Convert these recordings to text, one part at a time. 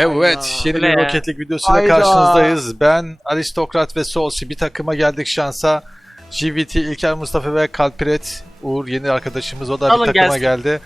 Evet, yeni bir roketlik videosuyla Hayda. karşınızdayız. Ben Aristokrat ve Solsi bir takıma geldik şansa. GVT, İlker Mustafa ve Kalpiret. Uğur yeni arkadaşımız o da Alın bir takıma gelsin. geldi.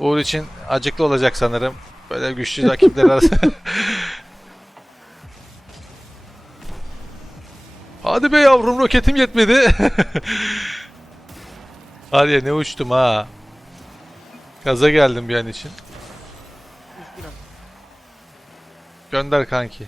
Uğur için acıklı olacak sanırım. Böyle güçlü rakipler arasında. Hadi be yavrum roketim yetmedi. Ya ne uçtum ha. Gaza geldim bir an için. Gönder kanki.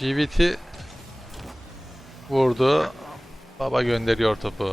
GVT vurdu. Baba gönderiyor topu.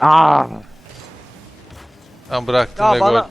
Aa, Ben bıraktım Ya ve bana gol.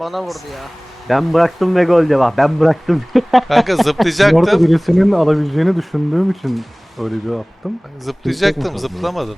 bana vurdu ya. ben bıraktım ve gol cevap. Ben bıraktım. Kanka Orada zıplayacaktım. birisinin alabileceğini düşündüğüm için öyle bir attım. Zıplayacaktım, zıplamadım.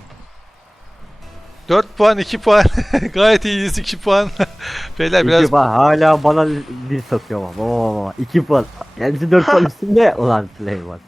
4 puan, 2 puan. Gayet iyiyiz 2 puan. Beyler biraz İki puan. Hala bana bir satıyor baba. Baba baba. İki puan. Kendisi dört puan üstünde. Ulan Süleyman.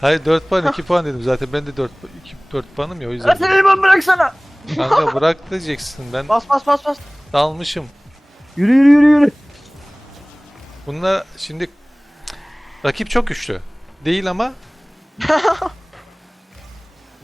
Hayır 4 puan 2 puan dedim zaten. Ben de 4 2 4 puanım ya o yüzden. Süleyman bıraksana. Kanka bırak diyeceksin. Ben Bas bas bas bas. dalmışım. Yürü yürü yürü yürü. Bunlar şimdi rakip çok güçlü. Değil ama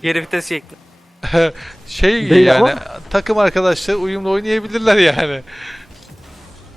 Geri vites çekti. şey Değil yani ama- takım arkadaşları uyumlu oynayabilirler yani.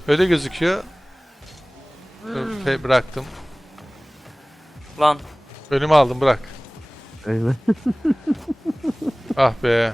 Öyle gözüküyor. Fe- bıraktım. Lan. Önüme aldım bırak. Öyle. Ah be.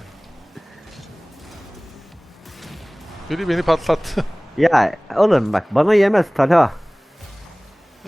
Biri beni patlattı. ya oğlum bak bana yemez Talha.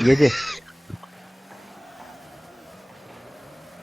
Yedi.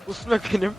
Usmek benim.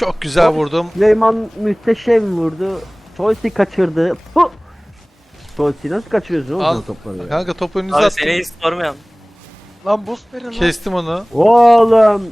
Çok güzel vurdum. Süleyman mühteşem vurdu. Solsi kaçırdı. Hu! Nasıl kaçırıyorsun oğlum Al. sen topları? ya? Kanka topu önünüze Abi attım. seni hiç sormayalım. Lan boost verin lan. Kestim onu. Oğlum.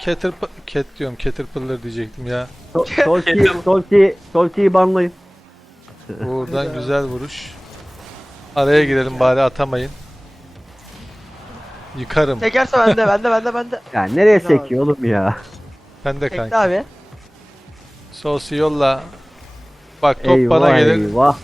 Caterp Cat diyorum. Caterpillar diyecektim ya. So- Solsi, Solsi, Solsi'yi banlayın. Buradan güzel vuruş. Araya girelim bari atamayın. Yıkarım. Çekerse bende bende bende bende. Ya nereye sekiyor oğlum ya? Ben de Çekti kanka. abi. Sosi yolla. Bak top eyvah bana gelir. eyvah.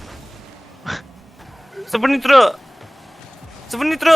Sıfır nitro. Sıfır nitro.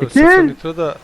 İki. Sıfır nitro da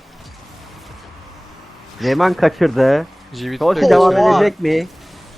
Süleyman kaçırdı. Solsi de devam Oha. edecek mi?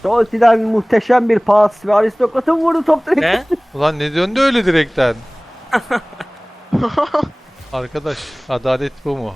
Solsi'den muhteşem bir pas ve aristokratın vurdu top direkt. Ne? Ulan ne döndü öyle direkten? Arkadaş adalet bu mu?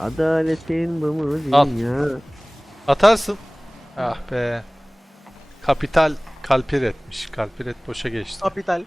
Adaletin bu mu Al. dünya? Atarsın. Ah be. Kapital kalpir etmiş. Kalpir et boşa geçti. Kapital.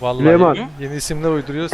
Vallahi Süleyman. yeni, yeni isimler uyduruyoruz.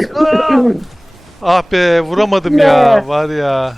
ah be vuramadım ya. Var ya.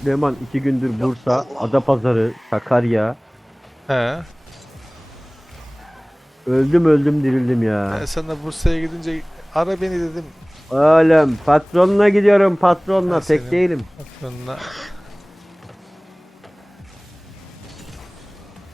Süleyman iki gündür Bursa, Adapazarı, Sakarya. He. Öldüm öldüm dirildim ya. Ben sana Bursa'ya gidince ara beni dedim. Oğlum patronla gidiyorum patronla Ben tek senin- değilim. Patronuna.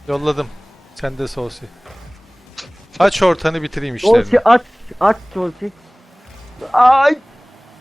Yolladım. Sen de Sosi. Aç ortanı bitireyim işlerini. Solsi aç aç Solsi. Ay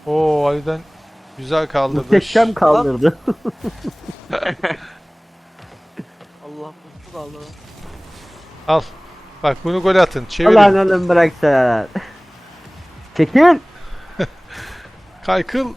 Oo Ali'den güzel kaldırdı. muhteşem kaldırdı. Allah da aldı. Al. Bak bunu gol atın. Çevirin. Ulan oğlum bıraksana. Çekil. Kaykıl.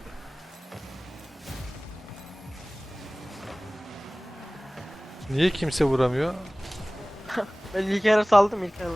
Niye kimse vuramıyor? Ben ilk yarı saldım ilk yarı.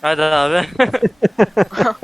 Hadi abi.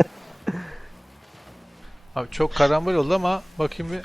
Abi çok karambol oldu ama bakayım bir.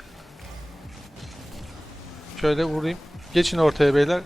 Şöyle vurayım. Geçin ortaya beyler.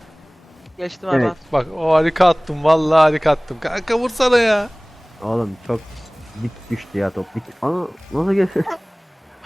Geçtim abi. Evet. Bak o harika attım. Vallahi harika attım. Kanka vursana ya. Oğlum çok dik düştü ya top. Dik. Ana nasıl geçti?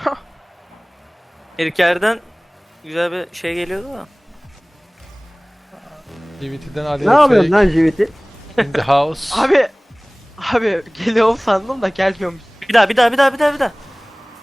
İlker'den güzel bir şey geliyordu da. DVT'den Ali'ye ne yapıyorsun lan Jivit'i? in the house. Abi. Abi geliyor sandım da gelmiyormuş. Bir daha bir daha bir daha bir daha bir daha.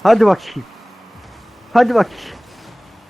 Hadi bakayım. Hadi bakayım.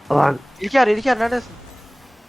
Ulan İlker İlker neredesin?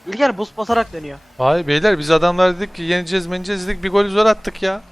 İlker boost basarak dönüyor. Hayır beyler biz adamlar dedik ki yeneceğiz meneceğiz dedik bir golü zor attık ya.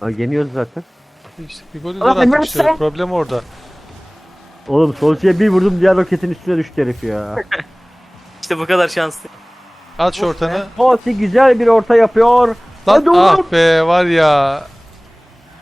Ha, yeniyoruz zaten. İşte bir golü zor sen- problem orada. Oğlum Solskjaer'e bir vurdum diğer roketin üstüne düştü herif ya. İşte bu kadar şanslı. At şu ortanı. Sosi güzel bir orta yapıyor. Lan Hadi ah be var ya.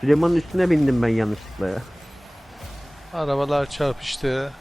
Süleyman'ın üstüne bindim ben yanlışlıkla ya. Arabalar çarpıştı.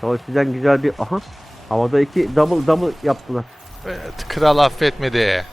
Sosi'den güzel bir aha. Havada iki double double yaptılar. Evet, kral affetmedi.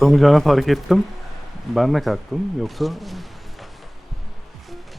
Olmayacağını fark ettim. Ben de kalktım. Yoksa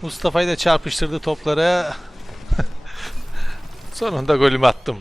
Mustafa'yı da çarpıştırdı topları. Sonunda golümü attım.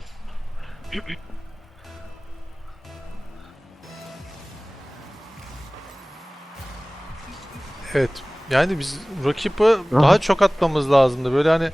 Evet. Yani biz rakibi daha çok atmamız lazımdı. Böyle hani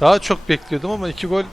daha çok bekliyordum ama iki gol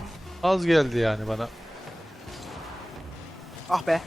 az geldi yani bana. Ah be.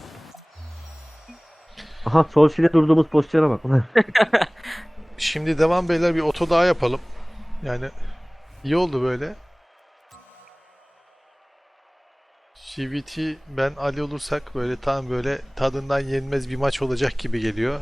Aha Sosi'de durduğumuz pozisyona bak. Şimdi devam beyler bir oto daha yapalım. Yani iyi oldu böyle. CVT ben Ali olursak böyle tam böyle tadından yenmez bir maç olacak gibi geliyor.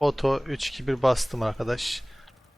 Oto 3-2-1 bastım arkadaş.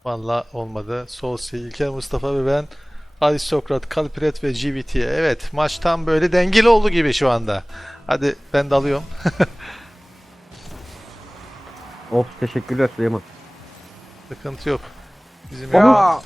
Valla olmadı. Solsi, İlker Mustafa ve ben Aristokrat, Kalpret ve GVT. Evet maç tam böyle dengeli oldu gibi şu anda. Hadi ben dalıyorum. of teşekkürler Süleyman. Sıkıntı yok. Bizim Ya.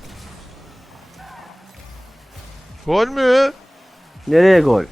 Gol mü? Nereye gol?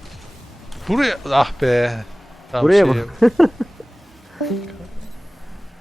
Buraya ah be. Tam Buraya şey, mı?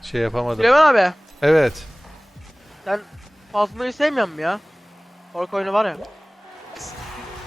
şey yapamadım. Süleyman abi. Evet. Fazla'yı sevmiyor mu ya? Korku oyunu var ya.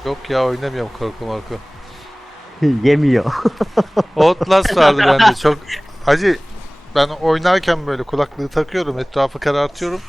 Yok ya oynamıyorum korku morku. Yemiyor. Outlast vardı bende çok. Hacı ben oynarken böyle kulaklığı takıyorum etrafı karartıyorum.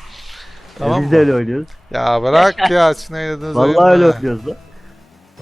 Tamam Biz mı? de öyle oynuyoruz. Ya bırak ya sizin oynadığınız Vallahi oyun öyle ne? oynuyoruz lan.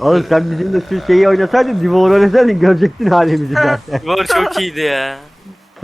Oğlum sen bizimle şu şeyi oynasaydın, Divor oynasaydın görecektin halimizi zaten. Gol çok iyiydi ya.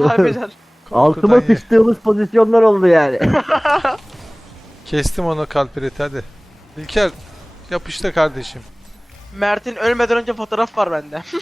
Harbiden. Altıma ye- sıçtığımız pozisyonlar oldu yani. Kestim onu kalpireti hadi. İlker yapıştı kardeşim. Mert'in ölmeden önce fotoğraf var bende.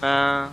Ha.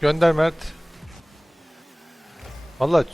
Gönder Mert. Valla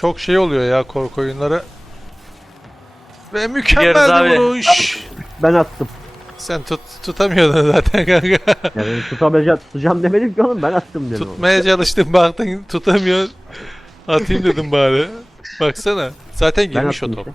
çok şey oluyor ya korku oyunları. Ve mükemmel abi. vuruş. Ben attım. Sen tut tutamıyordun zaten kanka. Yani tutamayacağım, tutacağım demedim ki oğlum ben attım dedim. Tutmaya çalıştım baktın tutamıyor. Atayım dedim bari. Baksana. Zaten Ben girmiş o attım top.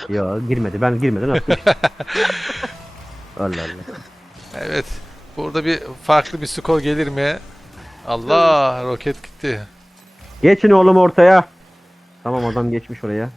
işte. Yo girmedi. Ben girmeden attım işte. Allah Allah. Evet. Burada bir farklı bir skor gelir mi? Allah roket gitti. Geçin oğlum ortaya. Tamam adam geçmiş oraya.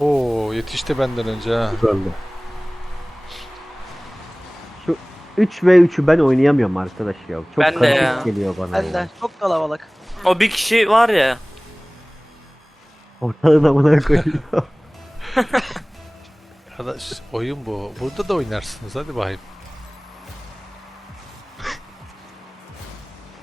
Oo yetişti benden önce ha. Güzeldi. Şu 3 ve 3'ü ben oynayamıyorum arkadaş ya. Çok Ben de karışık ya. geliyor bana Ben ya. de. Çok kalabalık. O bir kişi var ya. Ortalığı da bana koyuyor. Arkadaş oyun bu. Burada da oynarsınız hadi bakayım.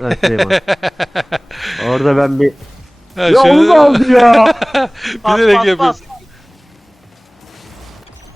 Lan Süleyman. Orada ben bir... Ha, Ya şöyle- onu da aldı ya. Bilerek bas.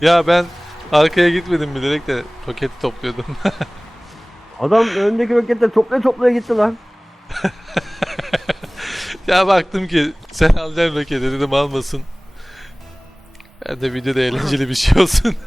Ya ben arkaya gitmedim bilerek de roketi topluyordum. Adam öndeki roketler toplaya toplaya gitti lan. ya baktım ki sen alacaksın roketi dedim almasın. Ben de videoda eğlenceli bir şey olsun.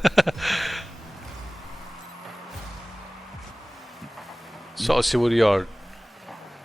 Sosi vuruyor.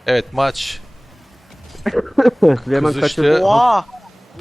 Evet maç. Kızıştı. kaçırdı. Oha.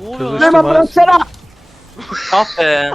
Maç. bıraksana. Ah be.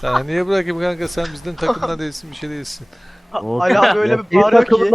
Sana niye bırakayım kanka sen bizden takımdan değilsin bir şey değilsin. Olsun. Ali abi öyle Ya bir bağırıyor ki.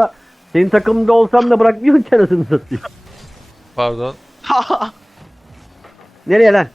senin takımında olsam da bırakmıyorsun ki anasını satayım. Pardon. Nereye lan?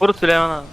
Vur Süleyman abi.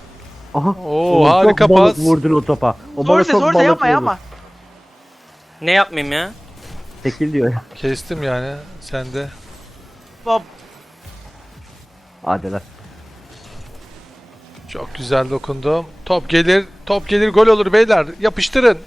Aha. Oo Oğlum, harika çok balık pas. vurdun o topa. O bana Zorse çok balık yapma vurdu. yapma. Ne yapmayayım ya? Çekil diyor ya. Kestim yani sen de. Bab. Hadi lan. Çok güzel dokundum. Top gelir, top gelir gol olur beyler. Yapıştırın.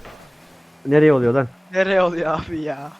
Nereye oluyor lan? Nereye oluyor abi ya?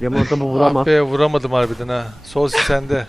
Yaman topu vuramaz. Ah be vuramadım harbiden ha. Solsi sende.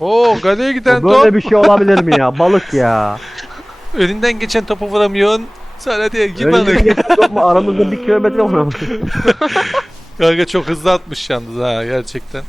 Oo galeye giden O böyle top. bir şey olabilir mi ya? Balık ya. Önünden geçen topu vuramıyorsun. Sana diye bir balık. yok mu? Aramızda bir kilometre ama. Kanka çok hızlı atmış yalnız ha gerçekten.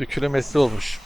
Bir kilometre olmuş.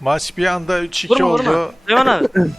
Maç bir anda 3-2 Vurma, oldu. vurma. Süleyman abi.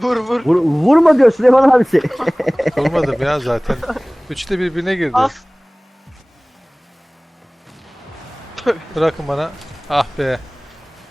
Vur vur. Vur, vurma diyor Süleyman abisi. Vurmadım ya zaten. Üçü de birbirine girdi. As. Bırakın bana. Ah be.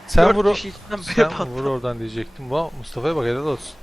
Sen Dört vur. o- kişi içinden biri Sen patladı. vur oradan diyecektim. Vay Mustafa'ya bak helal olsun.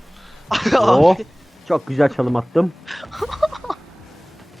oh, Abi. çok güzel çalım attım.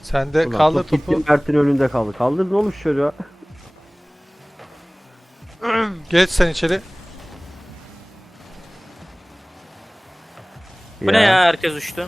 Sen de Ulan, kaldır top topu. Mert'in önünde kaldı. Kaldırdın oğlum çocuğa. Geç sen içeri. Bu ne ya herkes uçtu.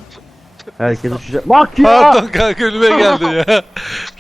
Herkes uçacak. Bak ya! Pardon kanka önüme geldi ya.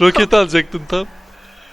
Roket alacaktım tam.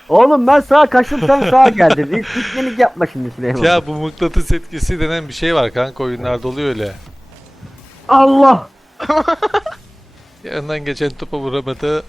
Oğlum ben sağa kaçtım sen sağa geldin. Hiç gitmelik yapma şimdi Süleyman. Ya bu mıknatıs etkisi denen bir şey var kanka oyunlarda oluyor öyle. Allah! Yanından geçen topa vuramadı.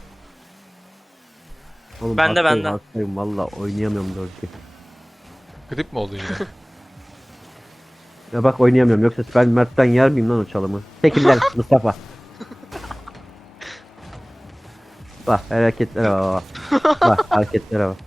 Oğlum, Bende, hastayım, bende. Hastayım valla oynayamıyorum doğru ki. Grip mi oldun yine? Ya bak oynayamıyorum yoksa ben Mert'ten yer miyim lan o çalımı? Çekil lan Mustafa. Bak hareketlere bak bak. Bak hareketlere bak.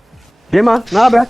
Cemal ne haber?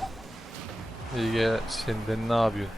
İyi senden ne yapıyorsun?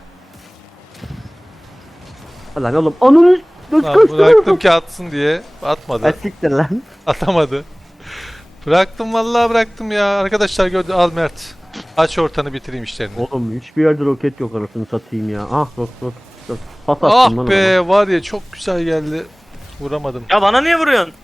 Lan oğlum onun Lan bıraktım ki atsın diye atmadı. Siktir lan. Atamadı. Bıraktım vallahi bıraktım ya. Arkadaşlar gördü al Mert. Aç ortanı bitireyim işlerini. Oğlum hiçbir yerde roket yok anasını satayım ya. Ah rok rok. rok. Pas Ah attım lan be var ya çok güzel geldi. Vuramadım. Ya bana niye vuruyorsun?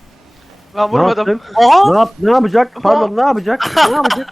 Ben adama. Ne vurmadım. yaptın? Aha! Ne, yap, ne yapacak? Pardon ne yapacak? ne yapacak?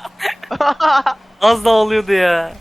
Az da oluyordu ya.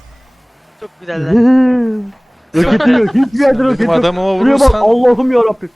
Çok güzeller. roket yok. Hiçbir yerde roket Benim yok. adamıma Buraya bak vurursan Allah'ım yarabbim.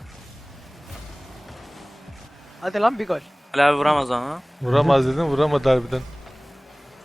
Hadi lan bir gol. Abi vuramaz ama. vuramaz dedim vuramadı harbiden.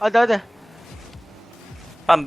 Hadi hadi. Tamam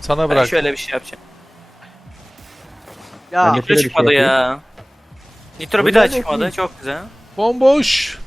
Sana ben bırak. şöyle bir şey yapacağım. Ya. Ben de- Nitro Şöyle bir şey çıkmadı yapayım. ya. Nitro bir Öyle daha çıkmadı. Çok güzel. Bomboş.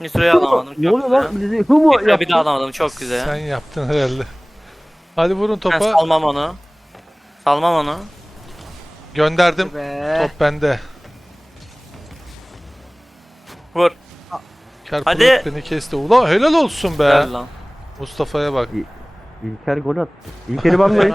Nitro'yu alamadım. Ne Çok oluyor güzel. lan? Bizi bir yaptı. daha alamadım. Çok güzel. Sen yaptın herhalde. Hadi vurun Ben topa. salmam onu. Salmam onu. Gönderdim. Be. Top bende. Vur. Kerkulut Hadi. beni kesti. Ulan helal olsun be. Gel lan. Mustafa'ya bak. İlker gol attı. İlker'i banlayın.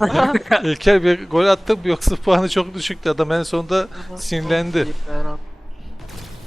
İlker bir gol attım yoksa puanı çok düşüktü. Adam en sonunda sinirlendi.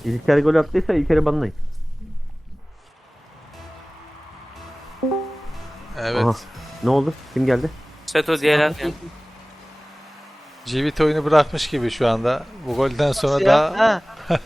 İlker gol attıysa İlker'i banlayın. Evet. Aha. Ne oldu? Kim geldi? Seto geldi. Civit oyunu bırakmış gibi şu anda. Bu golden sonra da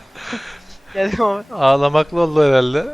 ağlamaklı oldu herhalde.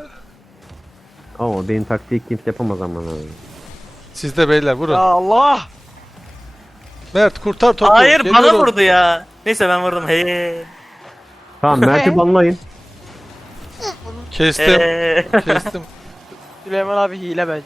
Ama benim taktiği kimse yapamaz ama. Siz de beyler vurun. Ya Allah. Mert kurtar topu. Hayır bana vurdu ya. Neyse ben vurdum. Hey. Tamam Mert'i banlayın. Kestim. Kestim. Süleyman abi hile bence.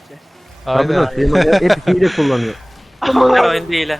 Aynen. lan Süleyman hep hile kullanıyor. Her oyun değil. ha.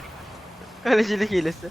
Kalecilik hilesi.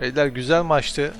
Beyler güzel maçtı.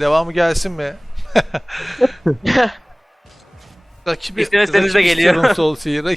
Devamı gelsin mi? Rakibi, İstemezseniz de geliyor. istiyorum Solskjaer'i.